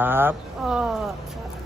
ครับก็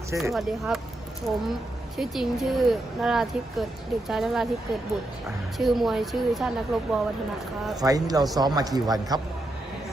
ชื่อ สวัสดีครับ ผมชื่อจริงชื่อนราธิปเกิดเด็กชายนราธิปเกิดบุตร อ่าชื่อมวยชื่อชาตินักรบววัฒนะครับไฟท์นี้เราซ้อมมากี่วันครับ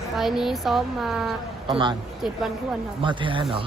ไฟล์นี้ซ้อมมาประมาณ เจ็ดวันท้วนครับมาแทนเหรอ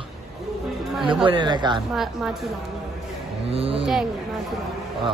ไม่หรือคบมวยในรายการ มามาทีหลังครับอืมามแจ้งมาทีหลังอ๋อ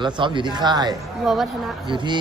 แล้วซ้อมอยู่ที่ค่ายวัววัฒนะ อยู่ที่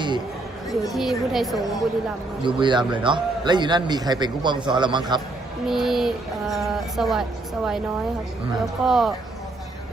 อยู่ที่พุทธไทยสงฆ์บุรีรัมย์ครับอยู่บุรีรัมย์เลยเนาะแล้วอยู่นั่นมีใครเป็นผู้ปกครองสอนเรามั้งครับ มีเอ่อสวัยสวัยน้อยครับ อืม แล้วก็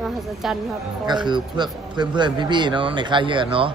มหัศจรรย์ครับยก็คือเพื่อเพื่อนเพื่อนๆพี่ๆน้องๆในค่ายเยอะกันเนาะ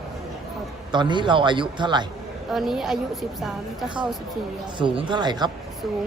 ครับตอนนี้เราอายุเท่าไหร่ ตอนนี้อายุ 13 จะเข้า 14ครับสูงเท่าไหร่ครับ สูง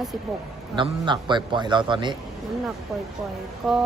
156 น้ำหนักปล่อยๆ เราตอนนี้ น้ำหนักปล่อยๆ ก็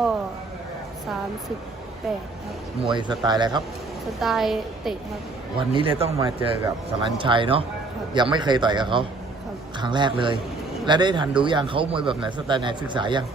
38ครับมวยสไตล์อะไรครับ สไตล์เตะครับวันนี้เลยต้องมาเจอกับสลันชัยเนาะครับยังไม่เคยต่อยกับเขาครับครั้งแรกเลย และได้ทันดูยังเขามวยแบบไหนสไตล์ไหนศึกษายัง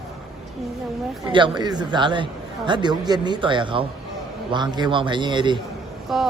ยังไม่ค่อยยังไม่ได้ศึกษาเลยครับแล้วเดี๋ยวเย็นนี้ต่อยกับเขาวางเกมวางแผนยังไงดี ก็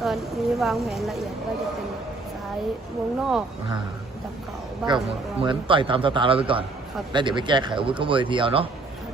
ตอนนี้วางแผนละเอียดว่าจะเป็นซ้ายวงนอกอ่าจับเข่าบ้างก็เหมือนต่อยตามสไตล์เราไปก่อนครับแล้วเดี๋ยวไปแก้ไขอาวุธเขาเวทีเอาเนาะ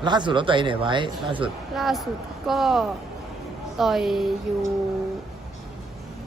ล่าสุดเราต่อยไหนไว้ ล่าสุด ล่าสุดก็ต่อยอยู่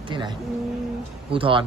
ที่ไหนอืมภูทร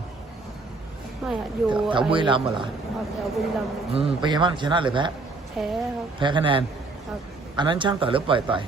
ไม่อะอยู่แถวบุรีรัมย์เหรอครับแถวบุรีรัมย์อืมเป็นไงบ้างชนะหรือแพ้แพ้ครับแพ้คะแนนครับอันนั้นช่างต่อยหรือปล่อยต่อย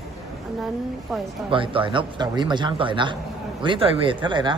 อันนั้นปล่อยต่อยปล่อยต่อยนะแต่วันนี้มาช่างต่อยนะ วันนี้ต่อยเวทเท่าไหร่นะ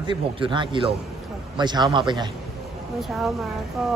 36.5กิโลครับเมื่อเช้ามาเป็นไง เมื่อเช้ามาก็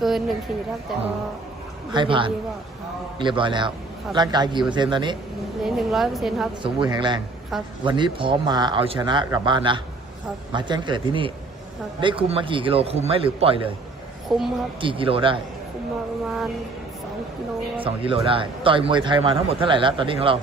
เกินหนึ่งขีดครับแต่พอให้ผ่านดีๆก็เรียบร้อยแล้วครับร่างกายกี่เปอร์เซ็นต์ตอนนี้ในหนึ่งร้อยเปอร์เซ็นต์ครับ สมบูรณ์แข็งแรง ครับ วันนี้พร้อมมาเอาชนะกลับบ้านนะครับมาแจ้งเกิดที่นี่ ครับ ได้คุมมากี่กิโลคุมไหมหรือปล่อยเลย คุ้มครับกี่กิโลได้คุ้มมาประมาณสองกิโล2กิโลได้ ต่อยมวยไทยมาทั้งหมดเท่าไหร่แล้วตอนนี้ของเรา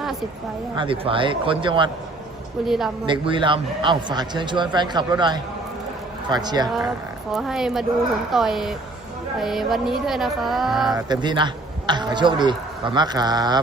ห้าสิบไฟล์ครับ50ฝ่ายคนจังหวัดบุรีรัมย์ครับ เด็กบุรีรัมย์เอ้าฝากเชิญชวนแฟนคลับเราหน่อยฝากเชียร์ครับขอให้มาดูผมต่อยไปวันนี้ด้วยนะครัอ่าบ เต็มที่นะอะขอโชคดีขอบคุณมากครับ